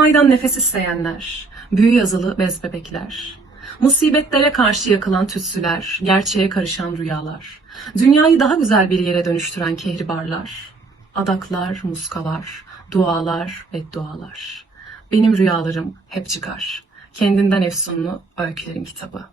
Umaydan nefes isteyenler, büyü yazılı bez bebekler, musibetlere karşı yakılan tütsüler, gerçeğe karışan rüyalar, dünyayı daha güzel bir yere dönüştüren kehribarlar, adaklar, muskalar, dualar, beddualar. Benim rüyalarım hep çıkar. Kendinden efsunlu öykülerin kitabı.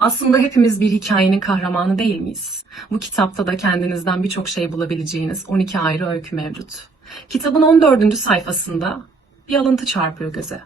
Aslında hepimiz bir hikayenin kahramanı değil miyiz? Bu kitapta da kendinizden birçok şey bulabileceğiniz 12 ayrı öykü mevcut. Kitabın 14. sayfasında bir alıntı çarpıyor göze.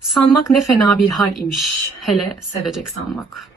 Sanmak ne fena bir hal imiş, hele sevecek sanmak.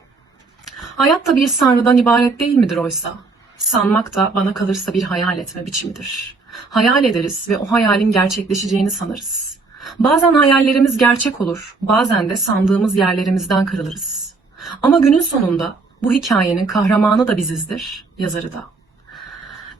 Hayat da bir sanrıdan ibaret değil midir oysa? Sanmak da bana kalırsa bir hayal etme biçimidir. Hayal ederiz ve o hayalin gerçekleşeceğini sanırız. Bazen hayallerimiz gerçek olur, bazen de sandığımız yerlerimizden kırılırız. Ama günün sonunda bu hikayenin kahramanı da bizizdir, yazarı da.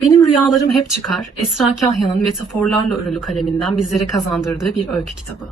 Benim rüyalarım hep çıkar. Esra Kahya'nın metaforlarla örülü kaleminden bizlere kazandırdığı bir öykü kitabı.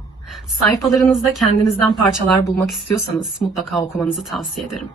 Sayfalarınızda kendinizden parçalar bulmak istiyorsanız mutlaka okumanızı tavsiye ederim.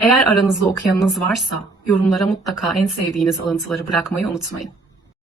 Eğer aranızda okuyanınız varsa yorumlara mutlaka en sevdiğiniz alıntıları bırakmayı unutmayın.